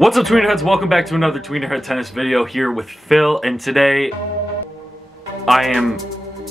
What's up Tweener Heads? Welcome back to another Tweener Head Tennis video here with Phil and today I am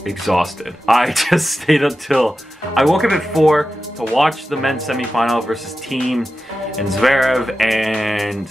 exhausted. I just stayed up till I woke up at 4 to watch the men's semifinal versus Thiem and Zverev and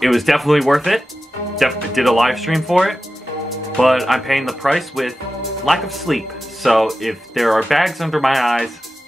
it was definitely worth it. Def did a live stream for it but I'm paying the price with lack of sleep. So if there are bags under my eyes,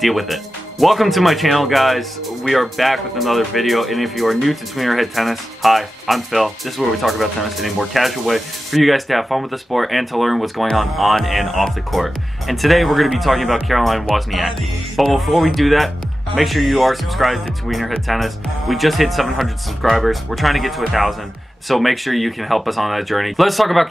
deal with it. Welcome to my channel guys. We are back with another video and if you are new to Tweener Head Tennis, hi, I'm Phil. This is where we talk about tennis in a more casual way for you guys to have fun with the sport and to learn what's going on on and off the court. And today we're going to be talking about Caroline Wozniacki. But before we do that, make sure you are subscribed to Tweener Head Tennis. We just hit 700 subscribers. We're trying to get to a 1,000. So make sure you can help us on that journey. Let's talk about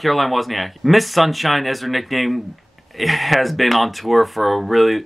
Caroline Wozniacki. Miss Sunshine as her nickname has been on tour for a really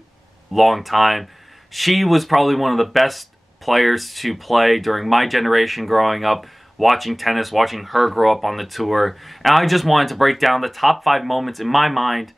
long time she was probably one of the best players to play during my generation growing up, watching tennis, watching her grow up on the tour. And I just wanted to break down the top five moments in my mind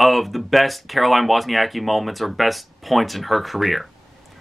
of the best Caroline Wozniacki moments or best points in her career.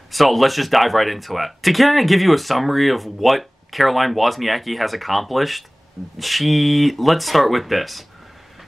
So let's just dive right into it. To kind of give you a summary of what Caroline Wozniacki has accomplished, she let's start with this.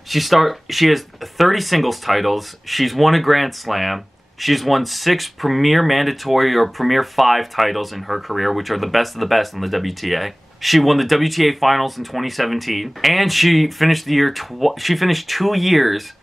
She start she has 30 singles titles. She's won a Grand Slam. She's won six Premier Mandatory or Premier 5 titles in her career, which are the best of the best in the WTA. She won the WTA Finals in 2017, and she finished the year. she finished two years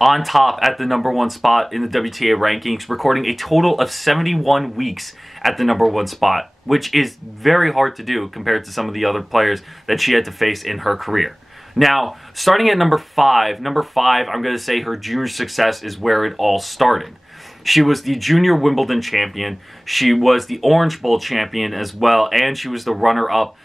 on top at the number one spot in the WTA rankings, recording a total of 71 weeks at the number one spot, which is very hard to do compared to some of the other players that she had to face in her career. Now, starting at number five, number five, I'm going to say her junior success is where it all started. She was the junior Wimbledon champion. She was the Orange Bowl champion as well. And she was the runner-up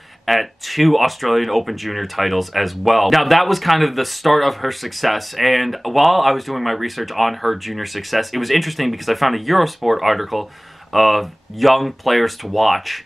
at two Australian Open junior titles as well. Now that was kind of the start of her success and while I was doing my research on her junior success, it was interesting because I found a Eurosport article of young players to watch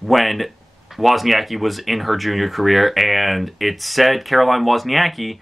when Wozniacki was in her junior career and it said Caroline Wozniacki,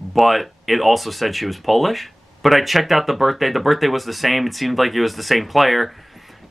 but it also said she was Polish. But I checked out the birthday. The birthday was the same. It seemed like it was the same player.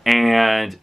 And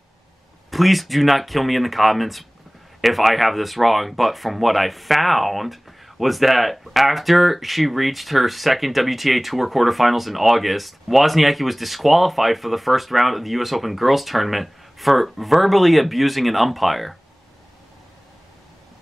please do not kill me in the comments if I have this wrong. But from what I found was that after she reached her second WTA Tour quarterfinals in August, Wozniacki was disqualified for the first round of the US Open Girls Tournament for verbally abusing an umpire.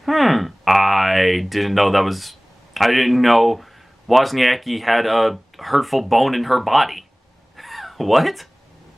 Hmm. I didn't know that was... I didn't know Wozniacki had a hurtful bone in her body. what?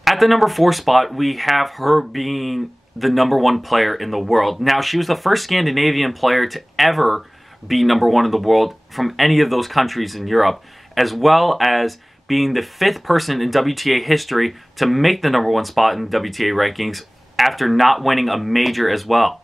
At the number four spot, we have her being the number one player in the world. Now, she was the first Scandinavian player to ever be number one in the world from any of those countries in Europe, as well as being the fifth person in WTA history to make the number one spot in WTA rankings after not winning a major as well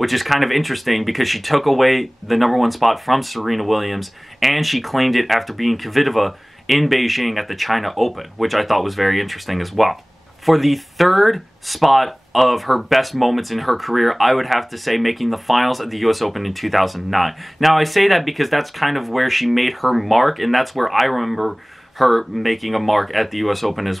which is kind of interesting because she took away the number one spot from Serena Williams and she claimed it after being Kvitova in Beijing at the China Open, which I thought was very interesting as well. For the third spot of her best moments in her career, I would have to say making the finals at the US Open in 2009. Now, I say that because that's kind of where she made her mark, and that's where I remember her making a mark at the US Open as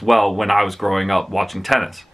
well when I was growing up watching tennis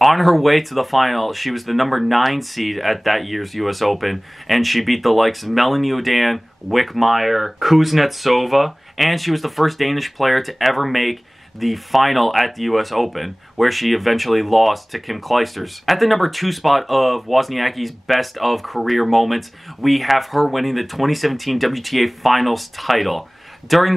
on her way to the final, she was the number nine seed at that year's U.S. Open, and she beat the likes of Melanie Oudin, Wickmeyer, Kuznetsova, and she was the first Danish player to ever make the final at the U.S. Open, where she eventually lost to Kim Clijsters. At the number two spot of Wozniacki's best of career moments, we have her winning the 2017 WTA Finals title. During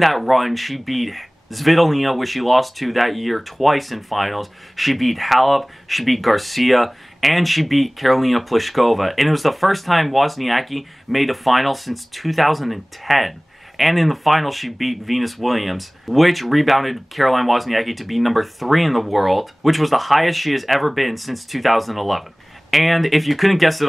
that run, she beat Svitolina, which she lost to that year twice in finals. She beat Halep, she beat Garcia, and she beat Karolina Pliskova. And it was the first time Wozniacki made a final since 2010. And in the final, she beat Venus Williams, which rebounded Caroline Wozniacki to be number three in the world, which was the highest she has ever been since 2011. And if you couldn't guess it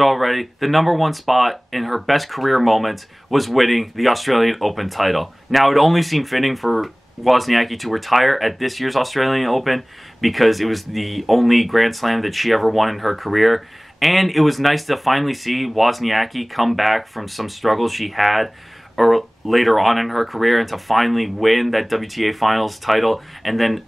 already, the number one spot in her best career moments was winning the Australian Open title. Now, it only seemed fitting for Wozniacki to retire at this year's Australian Open because it was the only Grand Slam that she ever won in her career. And it was nice to finally see Wozniacki come back from some struggles she had or later on in her career and to finally win that WTA Finals title and then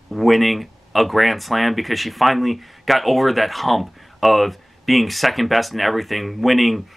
winning a Grand Slam because she finally got over that hump of being second best in everything, winning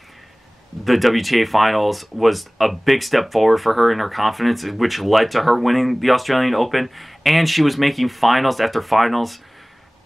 the WTA finals was a big step forward for her in her confidence, which led to her winning the Australian Open. And she was making finals after finals,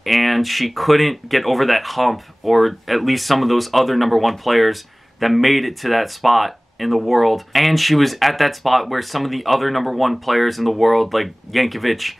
and she couldn't get over that hump, or at least some of those other number one players that made it to that spot in the world. And she was at that spot where some of the other number one players in the world, like Jankovic,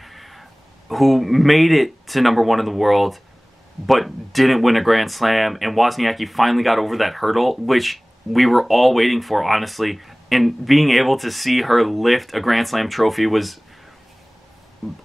who made it to number one in the world, but didn't win a Grand Slam, and Wozniacki finally got over that hurdle, which we were all waiting for, honestly. And being able to see her lift a Grand Slam trophy was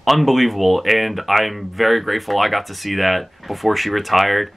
unbelievable, and I'm very grateful I got to see that before she retired.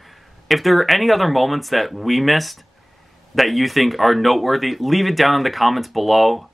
If there are any other moments that we missed that you think are noteworthy, leave it down in the comments below.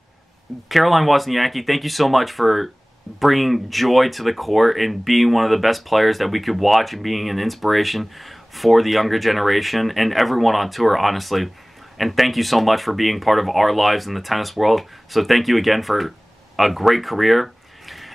Caroline Wozniacki, thank you so much for bringing joy to the court and being one of the best players that we could watch and being an inspiration for the younger generation and everyone on tour, honestly. And thank you so much for being part of our lives in the tennis world. So thank you again for a great career.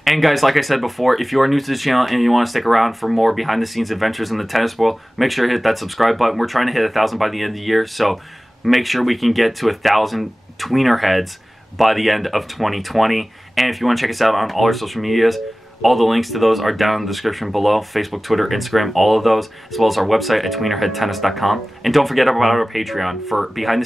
And guys, like I said before, if you are new to the channel and you want to stick around for more behind the scenes adventures in the tennis world, make sure to hit that subscribe button. We're trying to hit a thousand by the end of the year, so make sure we can get to a thousand tweener heads by the end of 2020. And if you want to check us out on all our social medias, all the links to those are down in the description below Facebook, Twitter, Instagram, all of those, as well as our website at tweenerheadtennis.com. And don't forget about our Patreon for behind the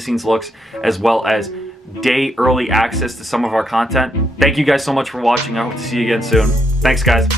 scenes looks as well as day early access to some of our content. Thank you guys so much for watching. I hope to see you again soon. Thanks, guys.